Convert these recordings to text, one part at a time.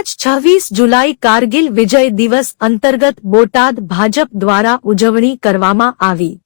આજ છવ્વીસ જુલાઈ કારગિલ વિજય દિવસ અંતર્ગત બોટાદ ભાજપ દ્વારા ઉજવણી કરવામાં આવી.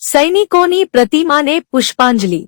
સૈનિકોની પ્રતિમાને પુષ્પાંજલિ.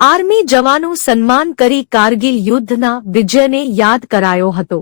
આર્મી જવાનું સન્માન કરી કારગિલ યુદ્ધના વિજયને યાદ કરાયો હતો.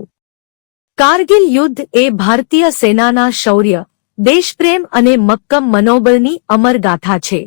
કારગિલ યુદ્ધ એ ભારતીય સેનાના શૌર્ય, દેશપ્રેમ અને મક્કમ મનોબળની અમર ગાથા છે.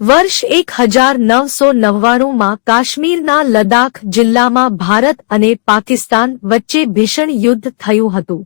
વર્ષ એક હજાર નવસો નવ્વાણુંમાં કાશ્મીરના લદાખ જિલ્લામાં ભારત અને પાકિસ્તાન વચ્ચે ભીષણ યુદ્ધ થયું હતું.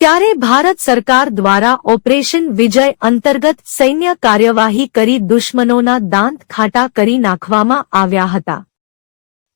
ત્યારે ભારત સરકાર દ્વારા ઓપરેશન વિજય અંતર્ગત સૈન્ય કાર્યવાહી કરી દુશ્મનોના દાંત ખાટા કરી નાખવામાં આવ્યા હતા.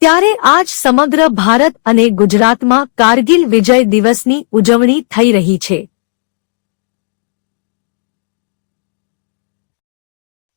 ત્યારે આજ સમગ્ર ભારત અને ગુજરાતમાં કારગિલ વિજય દિવસની ઉજવણી થઈ રહી છે.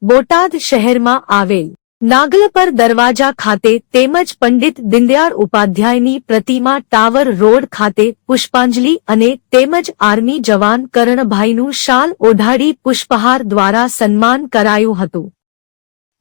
બોટાદ શહેરમાં આવેલ નાગલપર દરવાજા ખાતે તેમજ પંડિત દિનદયાળ ઉપાધ્યાયની પ્રતિમા ટાવર રોડ ખાતે પુષ્પાંજલિ અને તેમજ આર્મી જવાન કરણભાઈનું શાલ ઓઢાડી પુષ્પહાર દ્વારા સન્માન કરાયું હતું.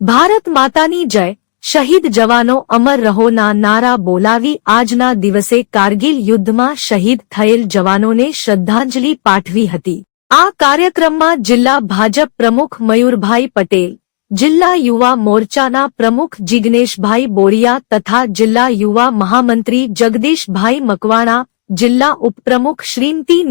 ભારત માતાની જય. શહીદ જવાનો અમર રહોના નારા બોલાવી આજના દિવસે કારગિલ યુદ્ધમાં શહીદ થયેલ જવાનોને શ્રદ્ધાંજલિ પાઠવી હતી. આ કાર્યક્રમમાં જિલ્લા ભાજપ પ્રમુખ મયુરભાઈ પટેલ, જિલ્લા યુવા મોરચાના પ્રમુખ જિગ્નેશભાઈ બોરિયા તથા જિલ્લા યુવા મહામંત્રી જગદીશભાઈ મકવાણા, જિલ્લા ઉપપ્રમુખ શ્રીમતી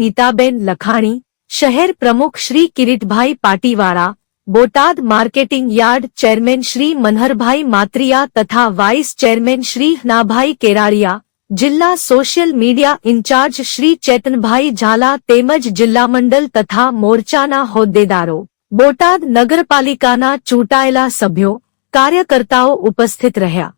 નીતાબેન લખાણી, શહેર પ્રમુખ Shri Kiritbhai Pativala, Botad marketing yard chairman Shri Manharbhai Matriya તથા વાઇસ ચેરમેન શ્રી હનાભાઈ કેરાળિયા જિલ્લા social media incharge Shri Chetanbhai Zala તેમજ જિલ્લા મંડળ તથા મોરચાના હોદ્દેદારો બોટાદ નગરપાલિકાના ચૂંટાયેલા સભ્યો કાર્યકર્તાઓ ઉપસ્થિત રહ્યા.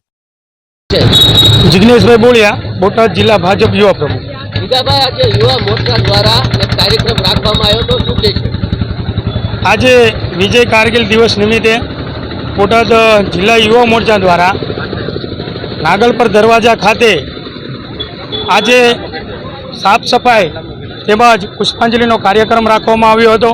જિગ્નેશભાઈ બોલિયા બોટાદ જિલ્લા ભાજપ યુવા પ્રમુખ. જીગાભાઈ આજે યુવા મોરચા દ્વારા એક કાર્યક્રમ રાખવામાં આવ્યો તો શું છે? આજે વિજય કારગિલ દિવસ નિમિત્તે બોટાદ જિલ્લા યુવા મોરચા દ્વારા નાગલપર દરવાજા ખાતે આજે સાફ સફાઈ તેમજ પુષ્પાંજલિનો કાર્યક્રમ રાખવામાં આવ્યો હતો.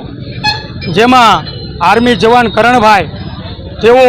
જેમાં આર્મી જવાન કરણભાઈ તેઓ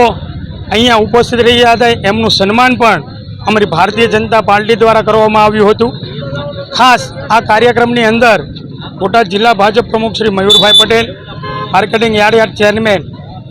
અહીંયા ઉપસ્થિત રહ્યા હતા. એમનું સન્માન પણ અમારી ભારતીય જનતા પાર્ટી દ્વારા કરવામાં આવ્યું હતું. ખાસ આ કાર્યક્રમની અંદર બોટાદ જિલ્લા ભાજપ પ્રમુખ Shri Mayurbhai Patel, marketing yard yard chairman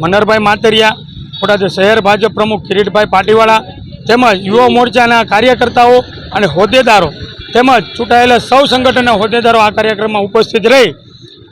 Manarbhai Matariya, Botad શહેર ભાજપ પ્રમુખ કિરીટભાઈ પાટીવાળા તેમજ યુવા મોરચાના કાર્યકર્તાઓ અને હોદ્દેદારો તેમજ ચૂંટાયેલા સૌ સંગઠનના હોદ્દેદારો આ કાર્યક્રમમાં ઉપસ્થિત રહી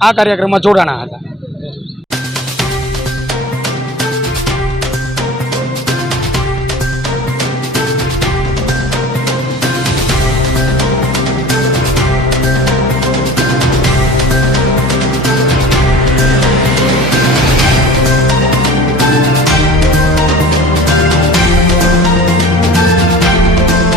આ કાર્યક્રમમાં જોડાણા હતા.